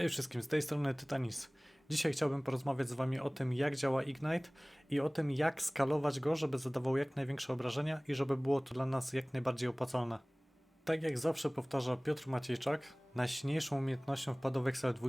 Cześć wszystkim, z tej strony Titanis. Dzisiaj chciałbym porozmawiać z Wami o tym, jak działa Ignite i o tym, jak skalować go, żeby zadawał jak największe obrażenia i żeby było to dla nas jak najbardziej opłacalne. Tak jak zawsze powtarza Piotr Maciejczak, najsilniejszą umiejętnością w Excel 2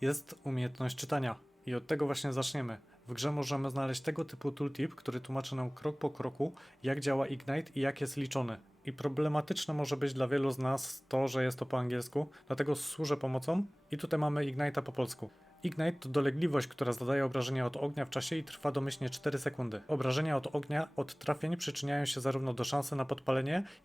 jest umiejętność czytania. I od tego właśnie zaczniemy. W grze możemy znaleźć tego typu tooltip, który tłumaczy nam krok po kroku, jak działa Ignite i jak jest liczony. I problematyczne może być dla wielu z nas to, że jest to po angielsku, dlatego służę pomocą i tutaj mamy Ignite'a po polsku. Ignite to dolegliwość, która zadaje obrażenia od ognia w czasie i trwa domyślnie 4 sekundy. Obrażenia od ognia od trafień przyczyniają się zarówno do szansy na podpalenie,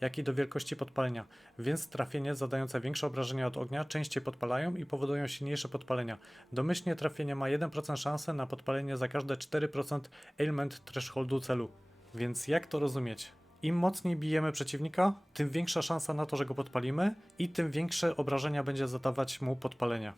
jak i do wielkości podpalenia, więc trafienie zadające większe obrażenia od ognia częściej podpalają i powodują silniejsze podpalenia. Domyślnie trafienie ma 1% szansę na podpalenie za każde 4% ailment thresholdu celu. Więc jak to rozumieć? Im mocniej bijemy przeciwnika, tym większa szansa na to, że go podpalimy i tym większe obrażenia będzie zadawać mu podpalenia.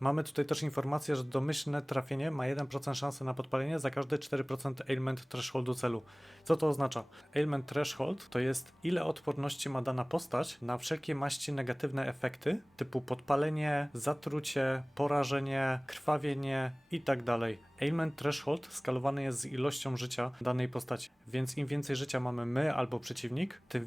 Mamy tutaj też informację, że domyślne trafienie ma 1% szansy na podpalenie za każde 4% ailment thresholdu celu. Co to oznacza? Ailment threshold to jest ile odporności ma dana postać na wszelkie maści negatywne efekty typu podpalenie, zatrucie, porażenie, krwawienie itd. Ailment threshold skalowany jest z ilością życia danej postaci, więc im więcej życia mamy my albo przeciwnik, tym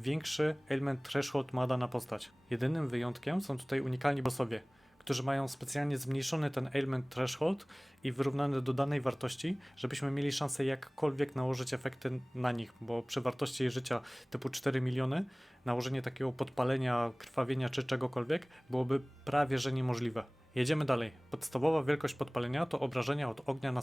większy ailment threshold ma dana postać. Jedynym wyjątkiem są tutaj unikalni bossowie którzy mają specjalnie zmniejszony ten ailment threshold i wyrównany do danej wartości, żebyśmy mieli szansę jakkolwiek nałożyć efekty na nich, bo przy wartości życia typu 4 miliony nałożenie takiego podpalenia, krwawienia czy czegokolwiek byłoby prawie że niemożliwe. Jedziemy dalej. Podstawowa wielkość podpalenia to obrażenia od ognia na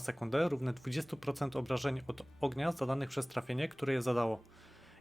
sekundę równe 20% obrażeń od ognia zadanych przez trafienie, które je zadało.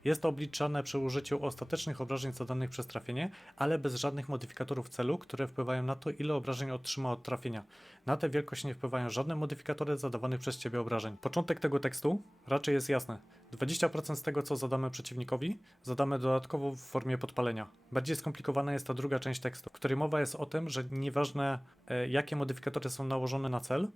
Jest to obliczane przy użyciu ostatecznych obrażeń zadanych przez trafienie, ale bez żadnych modyfikatorów celu, które wpływają na to, ile obrażeń otrzyma od trafienia. Na tę wielkość nie wpływają żadne modyfikatory zadawanych przez Ciebie obrażeń. Początek tego tekstu raczej jest jasny. 20% z tego, co zadamy przeciwnikowi, zadamy dodatkowo w formie podpalenia. Bardziej skomplikowana jest ta druga część tekstu, w której mowa jest o tym, że nieważne e, jakie modyfikatory są nałożone na cel,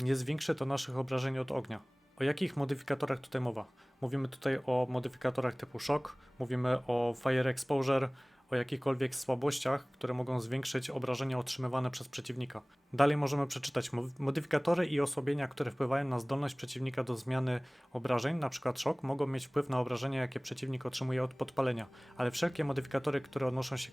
nie zwiększy to naszych obrażeń od ognia. O jakich modyfikatorach tutaj mowa? Mówimy tutaj o modyfikatorach typu shock, mówimy o fire exposure, o jakichkolwiek słabościach, które mogą zwiększyć obrażenia otrzymywane przez przeciwnika. Dalej możemy przeczytać modyfikatory i osłabienia, które wpływają na zdolność przeciwnika do zmiany obrażeń, np. szok, mogą mieć wpływ na obrażenia, jakie przeciwnik otrzymuje od podpalenia, ale wszelkie modyfikatory, które odnoszą się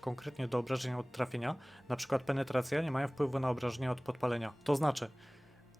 konkretnie do obrażeń od trafienia, np. penetracja, nie mają wpływu na obrażenia od podpalenia. To znaczy,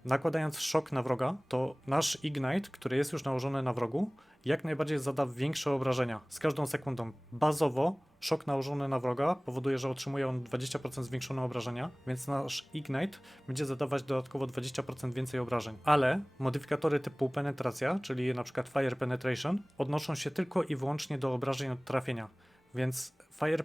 nakładając szok na wroga, to nasz Ignite, który jest już nałożony na wrogu, jak najbardziej zada większe obrażenia z każdą sekundą. Bazowo szok nałożony na wroga powoduje, że otrzymuje on 20% zwiększone obrażenia, więc nasz Ignite będzie zadawać dodatkowo 20% więcej obrażeń. Ale modyfikatory typu penetracja, czyli przykład Fire Penetration, odnoszą się tylko i wyłącznie do obrażeń od trafienia. Więc Fire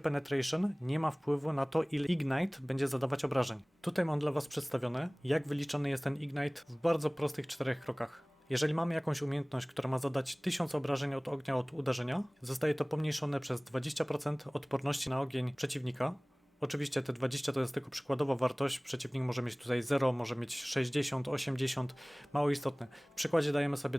Penetration nie ma wpływu na to, ile Ignite będzie zadawać obrażeń. Tutaj mam dla Was przedstawione, jak wyliczony jest ten Ignite w bardzo prostych czterech krokach. Jeżeli mamy jakąś umiejętność, która ma zadać 1000 obrażeń od ognia od uderzenia, zostaje to pomniejszone przez 20% odporności na ogień przeciwnika, Oczywiście te 20 to jest tylko przykładowa wartość. Przeciwnik może mieć tutaj 0, może mieć 60, 80, mało istotne. W przykładzie dajemy sobie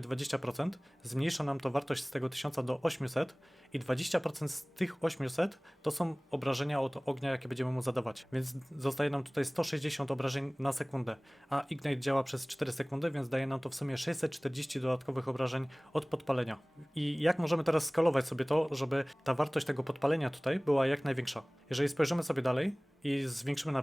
20%, zmniejsza nam to wartość z tego 1000 do 800 i 20% z tych 800 to są obrażenia od ognia, jakie będziemy mu zadawać. Więc zostaje nam tutaj 160 obrażeń na sekundę, a Ignite działa przez 4 sekundy, więc daje nam to w sumie 640 dodatkowych obrażeń od podpalenia. I jak możemy teraz skalować sobie to, żeby ta wartość tego podpalenia tutaj była jak największa? Jeżeli spojrzymy sobie dalej, i zwiększymy na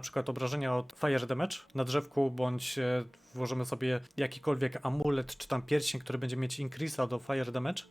przykład obrażenia od Fire Damage na drzewku, bądź e, włożymy sobie jakikolwiek amulet czy tam pierścień, który będzie mieć increase'a do Fire Damage,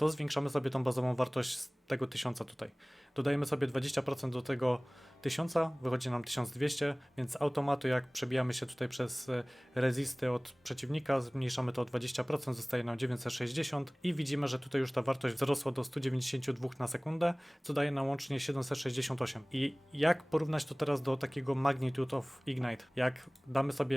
to zwiększamy sobie tą bazową wartość z tego 1000 tutaj. Dodajemy sobie 20% do tego 1000, wychodzi nam 1200, więc z automatu jak przebijamy się tutaj przez e, rezisty od przeciwnika, zmniejszamy to o 20%, zostaje nam 960 i widzimy, że tutaj już ta wartość wzrosła do 192 na sekundę, co daje nam łącznie 768. I jak porównać to teraz do takiego magnitude of ignite? Jak damy sobie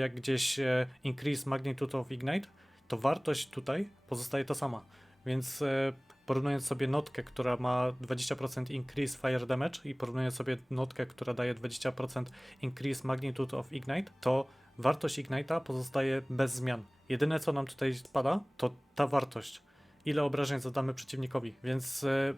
jak gdzieś e, increase magnitude of ignite, to wartość tutaj pozostaje ta sama. Więc e, porównując sobie notkę, która ma 20% increase fire damage i porównując sobie notkę, która daje 20% increase magnitude of ignite, to wartość ignite'a pozostaje bez zmian. Jedyne co nam tutaj spada, to ta wartość. Ile obrażeń zadamy przeciwnikowi. Więc e,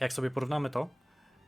jak sobie porównamy to,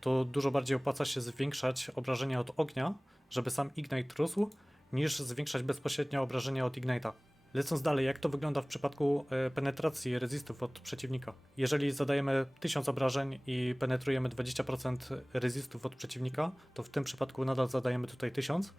to dużo bardziej opłaca się zwiększać obrażenia od ognia, żeby sam ignite rósł, niż zwiększać bezpośrednio obrażenia od Ignite'a. Lecąc dalej, jak to wygląda w przypadku e, penetracji rezistów od przeciwnika? Jeżeli zadajemy 1000 obrażeń i penetrujemy 20% rezistów od przeciwnika, to w tym przypadku nadal zadajemy tutaj 1000.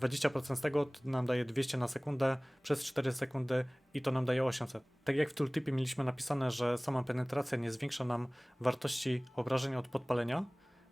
20% z tego nam daje 200 na sekundę przez 4 sekundy i to nam daje 800. Tak jak w tooltipie mieliśmy napisane, że sama penetracja nie zwiększa nam wartości obrażeń od podpalenia,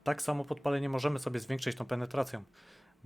tak samo podpalenie możemy sobie zwiększyć tą penetracją.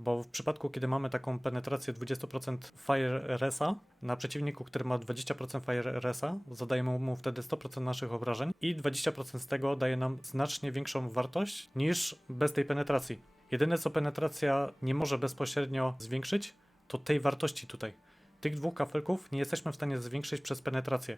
Bo w przypadku, kiedy mamy taką penetrację 20% Fire Resa na przeciwniku, który ma 20% Fire Resa, zadajemy mu wtedy 100% naszych obrażeń i 20% z tego daje nam znacznie większą wartość niż bez tej penetracji. Jedyne co penetracja nie może bezpośrednio zwiększyć, to tej wartości tutaj. Tych dwóch kafelków nie jesteśmy w stanie zwiększyć przez penetrację.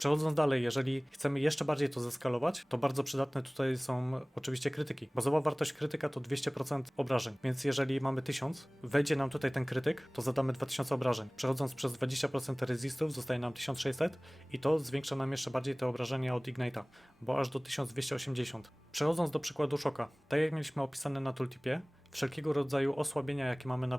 Przechodząc dalej, jeżeli chcemy jeszcze bardziej to zeskalować, to bardzo przydatne tutaj są oczywiście krytyki. Bazowa wartość krytyka to 200% obrażeń, więc jeżeli mamy 1000, wejdzie nam tutaj ten krytyk, to zadamy 2000 obrażeń. Przechodząc przez 20% rezistów zostaje nam 1600 i to zwiększa nam jeszcze bardziej te obrażenia od Ignite'a, bo aż do 1280. Przechodząc do przykładu szoka, tak jak mieliśmy opisane na tooltipie, wszelkiego rodzaju osłabienia, jakie mamy na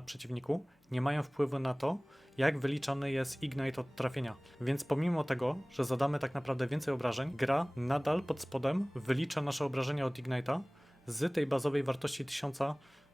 przeciwniku, nie mają wpływu na to, jak wyliczany jest Ignite od trafienia. Więc pomimo tego, że zadamy tak naprawdę więcej obrażeń, gra nadal pod spodem wylicza nasze obrażenia od Ignite'a z tej bazowej wartości 1000,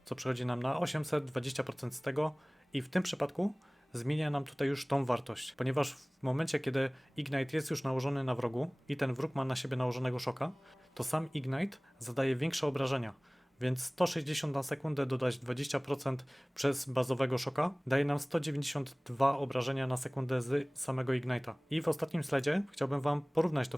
co przychodzi nam na 800, 20% z tego i w tym przypadku zmienia nam tutaj już tą wartość, ponieważ w momencie, kiedy Ignite jest już nałożony na wrogu i ten wróg ma na siebie nałożonego szoka, to sam Ignite zadaje większe obrażenia. Więc 160 na sekundę dodać 20% przez bazowego szoka daje nam 192 obrażenia na sekundę z samego Ignite'a. I w ostatnim slajdzie chciałbym Wam porównać to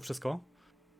wszystko.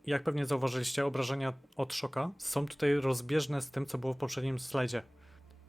Jak pewnie zauważyliście, obrażenia od szoka są tutaj rozbieżne z tym, co było w poprzednim slajdzie.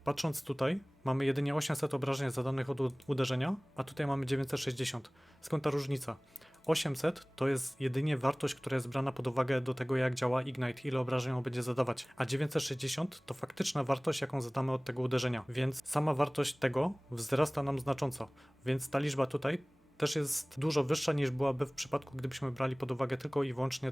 Patrząc tutaj, mamy jedynie 800 obrażeń zadanych od uderzenia, a tutaj mamy 960. Skąd ta różnica? 800 to jest jedynie wartość, która jest brana pod uwagę do tego, jak działa Ignite, ile obrażeń on będzie zadawać, a 960 to faktyczna wartość, jaką zadamy od tego uderzenia, więc sama wartość tego wzrasta nam znacząco, więc ta liczba tutaj też jest dużo wyższa niż byłaby w przypadku, gdybyśmy brali pod uwagę tylko i wyłącznie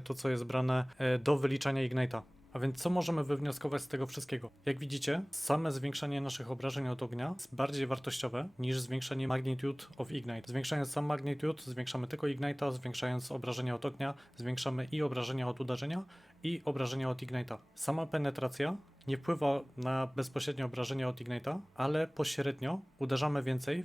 to, co jest brane e, do wyliczania Ignite'a. A więc co możemy wywnioskować z tego wszystkiego? Jak widzicie, same zwiększanie naszych obrażeń od ognia jest bardziej wartościowe niż zwiększenie magnitude of ignite. Zwiększając sam magnitude, zwiększamy tylko ignite'a, zwiększając obrażenia od ognia, zwiększamy i obrażenia od uderzenia, i obrażenia od ignite'a. Sama penetracja nie wpływa na bezpośrednie obrażenia od ignite'a, ale pośrednio uderzamy więcej,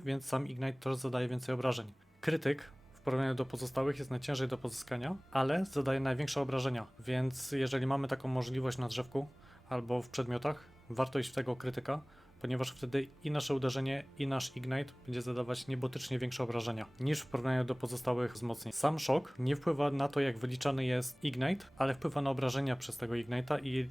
więc sam ignite też zadaje więcej obrażeń. Krytyk porównaniu do pozostałych jest najciężej do pozyskania, ale zadaje największe obrażenia, więc jeżeli mamy taką możliwość na drzewku albo w przedmiotach, warto iść w tego krytyka, ponieważ wtedy i nasze uderzenie, i nasz ignite będzie zadawać niebotycznie większe obrażenia niż w porównaniu do pozostałych wzmocnień. Sam szok nie wpływa na to, jak wyliczany jest ignite, ale wpływa na obrażenia przez tego ignite'a i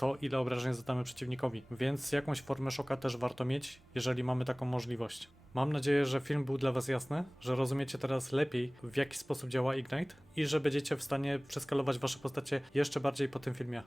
to, ile obrażeń zadamy przeciwnikowi, więc jakąś formę szoka też warto mieć, jeżeli mamy taką możliwość. Mam nadzieję, że film był dla Was jasny, że rozumiecie teraz lepiej, w jaki sposób działa Ignite i że będziecie w stanie przeskalować Wasze postacie jeszcze bardziej po tym filmie.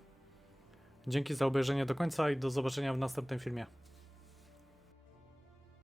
Dzięki za obejrzenie do końca i do zobaczenia w następnym filmie.